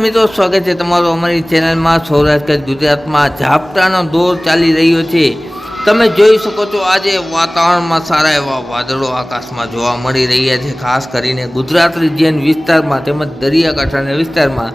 મિત્રો, સ્વાગત છે તમારું અમારી ચેનલમાં સૌરાષ્ટ્ર, ગુજરાતમાં ઝાપટાનો દોર ચાલી રહ્યો છે. તમે જોઈ શકો છો, આજે વાતાવરણમાં સારા એવા વાદળો આકાશમાં જોવા મળી રહ્યા છે. ખાસ કરીને ગુજરાત રિજિયન વિસ્તારમાં તેમજ દરિયાકાંઠાના વિસ્તારમાં.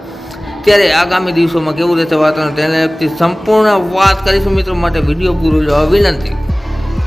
ત્યારે આગામી દિવસોમાં કેવું રહેશે વાતાવરણ, તેને લગતી સંપૂર્ણ વાત કરીશું. મિત્રો, માટે વીડિયો પૂરો જોવા વિનંતી.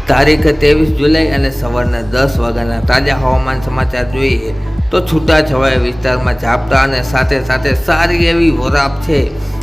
તારીખ ત્રેવીસ જુલાઈ અને સવારના દસ વાગ્યાના તાજા હવામાન સમાચાર જોઈએ. તો છૂટાછવાયા વિસ્તારમાં ઝાપટા અને સાથે સાથે સારી એવી વરાપ છે.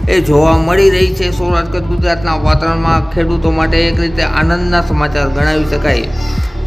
એ જોવા મળી રહી છે સૌરાષ્ટ્ર, ગુજરાતના વાતાવરણમાં ખેડૂતો માટે એક રીતે આનંદના સમાચાર ગણાવી શકાય.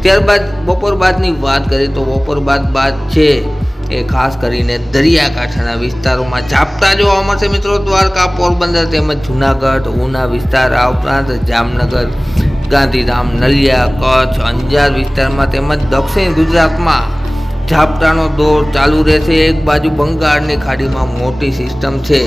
ત્યારબાદ બપોર બાદની વાત કરીએ તો બપોર બાદ બાદ છે એ ખાસ કરીને દરિયાકાંઠાના વિસ્તારોમાં ઝાપટા જોવા મળશે મિત્રો. દ્વારકા, પોરબંદર તેમજ જુનાગઢ, ઉના વિસ્તાર, આ ઉપરાંત જામનગર, ગાંધીધામ, નલિયા, કચ્છ, અંજાર વિસ્તારમાં તેમજ દક્ષિણ ગુજરાતમાં ઝાપટાનો દોર ચાલુ રહેશે. એક બાજુ બંગાળની ખાડીમાં મોટી સિસ્ટમ છે.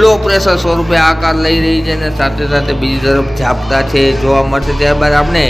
લો પ્રેશર સ્વરૂપે આકાર લઈ રહી છે અને સાથે સાથે બીજી તરફ ઝાપટા છે જોવા મળશે. ત્યારબાદ આપણે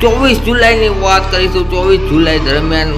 ચોવીસ જુલાઈની વાત કરીશું. ચોવીસ જુલાઈ દરમિયાન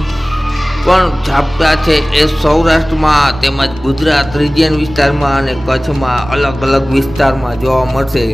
પણ ઝાપટા છે એ સૌરાષ્ટ્રમાં તેમજ ગુજરાત રિજિયન વિસ્તારમાં અને કચ્છમાં અલગ અલગ વિસ્તારમાં જોવા મળશે.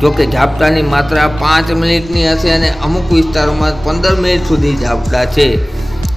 જોકે ઝાપટાની માત્રા પાંચ મિનિટની હશે અને અમુક વિસ્તારોમાં પંદર મિનિટ સુધી ઝાપટા છે.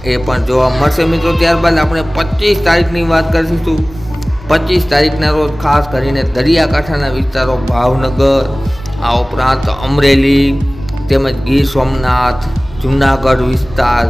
એ પણ જોવા મળશે. મિત્રો, ત્યારબાદ આપણે પચીસ તારીખની વાત કરીશું પચીસ તારીખના રોજ ખાસ કરીને દરિયાકાંઠાના વિસ્તારો, ભાવનગર, આ ઉપરાંત અમરેલી, તેમજ ગીર સોમનાથ, જુનાગઢ વિસ્તાર,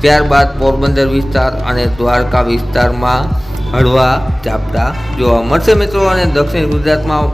ત્યારબાદ પોરબંદર વિસ્તાર અને દ્વારકા વિસ્તારમાં હળવા ઝાપટા જોવા મળશે. મિત્રો, અને દક્ષિણ ગુજરાતમાં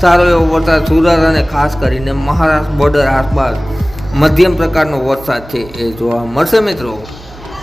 સારો એવો વરસાદ સુરત અને ખાસ કરીને મહારાષ્ટ્ર બોર્ડર આસપાસ મધ્યમ પ્રકારનો વરસાદ છે એ જોવા મળશે. મિત્રો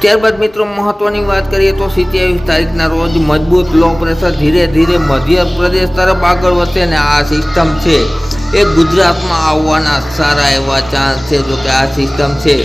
ત્યારબાદ મિત્રો મહત્વની વાત કરીએ તો સિત્યાવીસ તારીખના રોજ મજબૂત લો પ્રેશર ધીરે ધીરે મધ્યપ્રદેશ તરફ આગળ વધશે અને આ સિસ્ટમ છે એ ગુજરાતમાં આવવાના સારા એવા ચાન્સ છે જો કે આ સિસ્ટમ છે.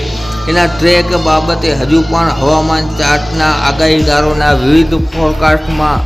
એના ટ્રેક બાબતે હજુ પણ હવામાન ચાર્ટના આગાહીદારોના વિવિધ ફોરકાસ્ટમાં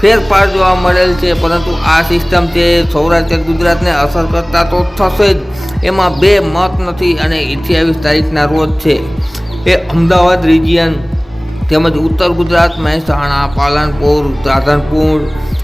ફેરફાર જોવા મળેલ છે, પરંતુ આ સિસ્ટમ છે સૌરાષ્ટ્ર, ગુજરાતને અસર કરતા તો થશે જ. એમાં બે મત નથી અને અઠ્યાવીસ તારીખના રોજ છે. એ અમદાવાદ રિજિયન તેમજ ઉત્તર ગુજરાત મહેસાણા, પાલનપુર, રાધનપુર,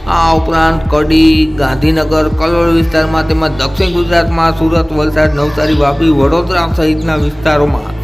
આ ઉપરાંત કડી, ગાંધીનગર, કલોલ વિસ્તારમાં તેમજ દક્ષિણ ગુજરાતમાં સુરત, વલસાડ, નવસારી, વાપી, વડોદરા સહિતના વિસ્તારોમાં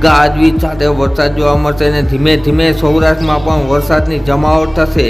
ગાજવીજ સાથે વરસાદ જોવા મળશે અને ધીમે ધીમે સૌરાષ્ટ્રમાં પણ વરસાદની જમાવટ થશે.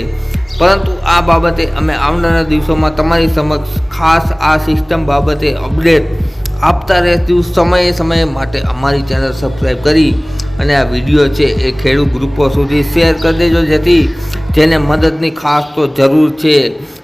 પરંતુ આ બાબતે અમે આવનારા દિવસોમાં તમારી સમક્ષ ખાસ આ સિસ્ટમ બાબતે અપડેટ આપતા રહેતું સમયે સમયે માટે અમારી ચેનલ સબસ્ક્રાઈબ કરી અને આ વીડિયો છે એ ખેડૂત ગ્રુપો સુધી શેર કરી દેજો જેથી જેને મદદની ખાસ તો જરૂર છે.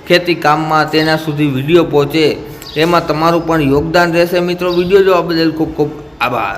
ખેતી કામમાં તેના સુધી વીડિયો પહોંચે. એમાં તમારું પણ યોગદાન રહેશે. મિત્રો વીડિયો જોવા બદલ ખૂબ ખૂબ આભાર.